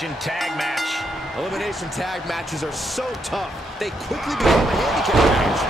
Elimination tag match. Elimination tag matches are so tough. They quickly become a handicap match.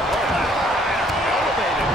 Elevated.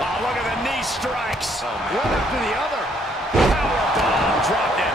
Oh, look at the knee strikes. Oh, One after the other. Powerbomb dropped it. Incredible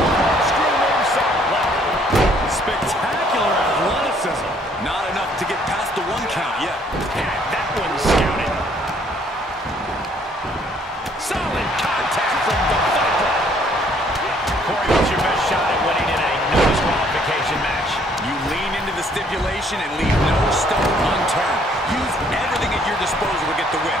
stipulation and leave no stone unturned. Use everything at your disposal to get the win.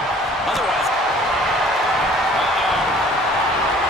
Otherwise, oh no!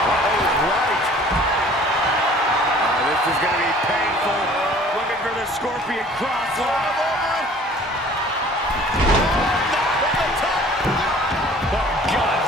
Oh, right. Uh, this is going to be painful. Looking for the Scorpion cross. Oh, God,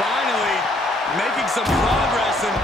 finally making some progress and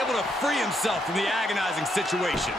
able to free himself from the agonizing situation.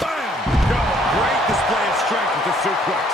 Bam! No, great display of strength with the suplex.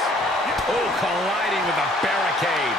Oh, colliding with the barricade.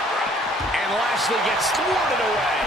And Lashley gets thwarted away.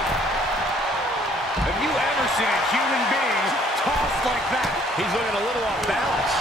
Have you ever seen a human being tossed like that? He's looking a little off balance.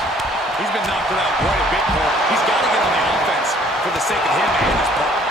He's been knocked around quite a bit, Cole. He's got to get on the offense for the sake of him and his partner.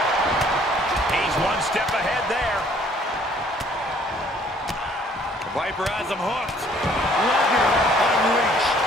He's one step ahead there. The Viper has him hooked. Lesnar unleashed.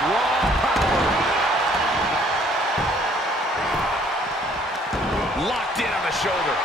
Raw power. Locked in on the shoulder.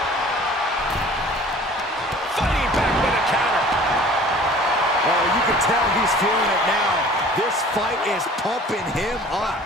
Fighting back with a counter. Oh, you can tell he's feeling it now. This fight is pumping him up.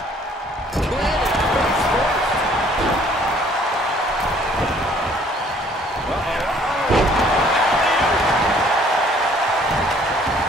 Planted face first.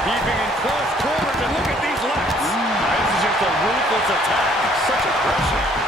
Keeping in close quarters, and look at these lefts. This is just a ruthless attack. Such aggression.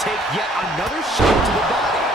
Take yet another shot to the body.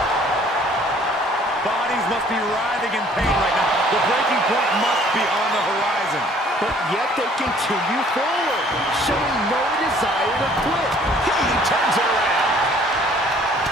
Bodies must be writhing in pain right now. The breaking point must be on the horizon. But yet they continue forward, showing no desire to quit. He turns it around.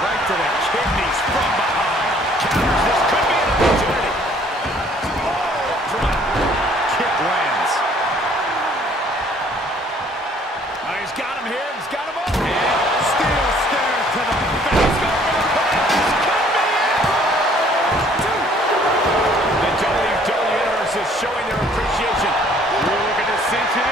Right to the kidneys from behind. Counters. This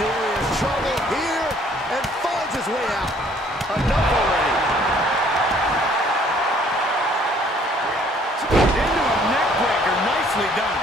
serious trouble here and finds his way out. Enough already. Into a neck breaker. Nicely done.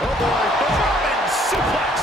Oh boy. German suplex.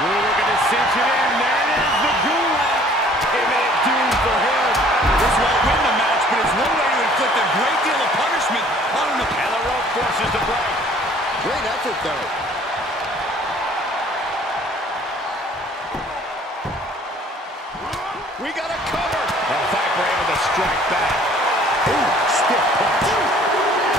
We're looking to cinch it in. There it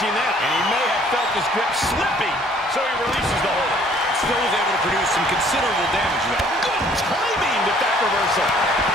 on finishing that, and he may have felt his grip slipping, so he releases the hold. Still was able to produce some considerable damage, though. Good timing with that reversal.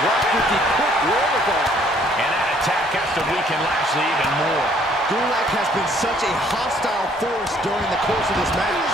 Rock with the quick wherewithal. And that attack has to weaken Lashley even more. Gulak has been such a hostile force during the course of this match.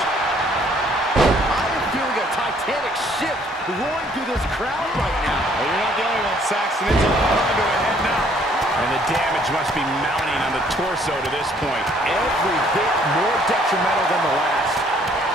I am feeling a titanic shift roaring through this crowd right now. Well, you're not the only one, Saxton. It's all under to a head now. And the damage must be mounting on the torso to this point. Every bit more detrimental than the last.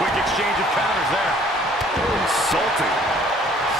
Quick exchange of counters there. Insulting.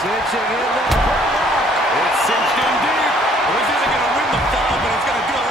Cinching in the It's cinched in deep. This isn't going to win the fall, but it's going to do a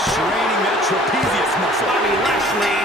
Straining that trapezius muscle. Bobby Lashley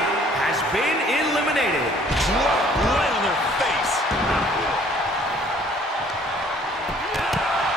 has been eliminated. Drop right on their face.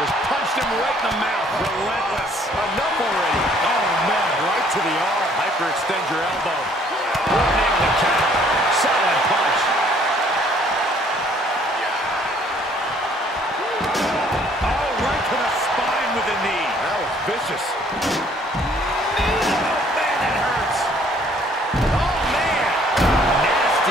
Just punched him right in the mouth. Relentless. Enough already. Oh, man, right to the arm. Hyperextend your elbow. Opening the count. Solid punch. Oh, right to the spine with the knee. That was vicious.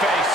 Face.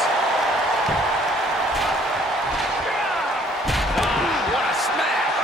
Ah, what a smash.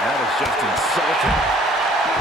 That is just insulting.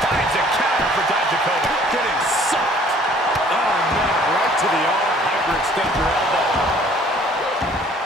Finds a counter for Dijakovic. Getting sucked. Oh, man, right to the arm. Hyperextend your elbow.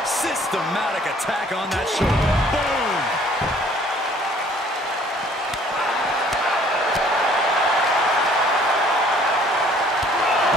Systematic attack on that shoulder. Boom.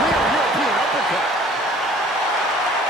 Real European uppercut.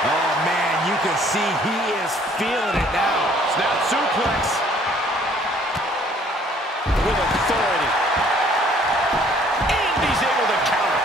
Oh, man, you can see he is feeling it now. Snap suplex. With authority. And he's able to counter.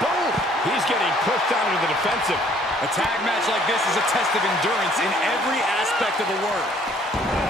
Boom. He's getting pushed down to the defensive. A tag match like this is a test of endurance in every aspect of the word.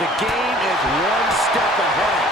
The game is one step ahead.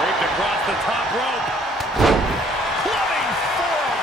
Raped across the top rope. Clubbing forearm.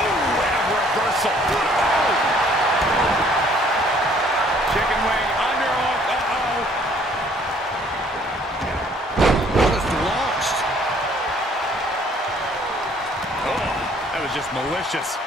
Ooh, and a reversal. Oh. Chicken wing underhook. Uh-oh. Just launched. Oh, that was just malicious.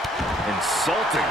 Insulting.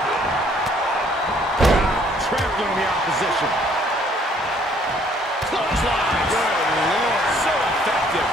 Trampling the opposition. Clothesline. Good Lord. So effective.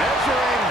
Measuring.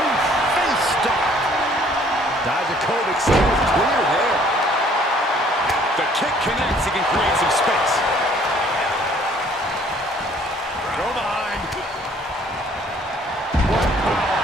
Ooh, face stop. Dijakovic stays clear there. The kick connects. He can create some space. Go behind. What power.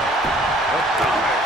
What dominance.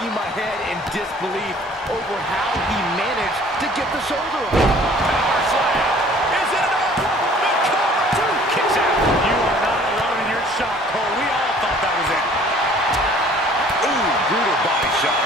shaking my head in disbelief over how he managed to get the shoulder up. Power slam. Is it over? The cover two kicks out. You are not alone in your shock, Cole. We all thought that was it. Ooh, brutal body shot.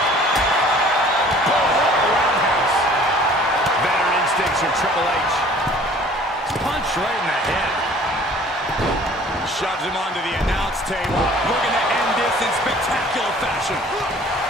Shoves him onto the announce table. We're to end this in spectacular fashion.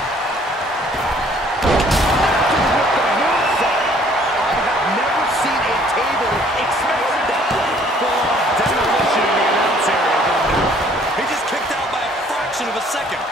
of a second.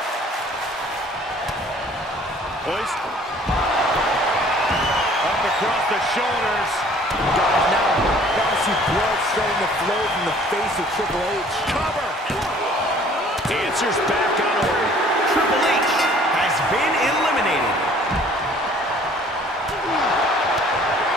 Hoist. Up across the shoulders. Guys, now gotta see blood starting to flow from the face of Triple H. Cover. Answers back on order. Triple H has been eliminated.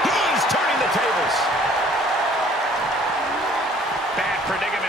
He's turning the tables. Bad predicament.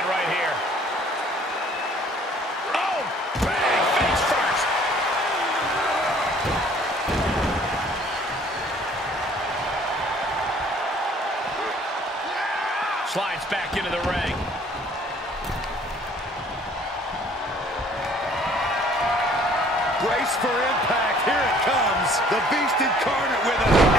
The Beast incarnate with us.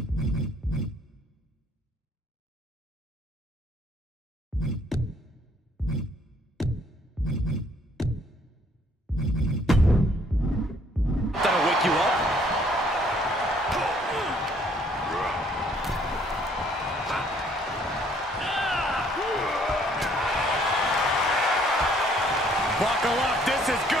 Buckle up. This is good.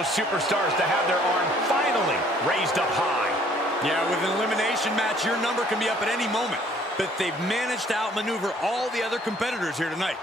those superstars to have their arm finally raised up high. Yeah, with an elimination match, your number can be up at any moment. But they've managed to outmaneuver all the other competitors here tonight.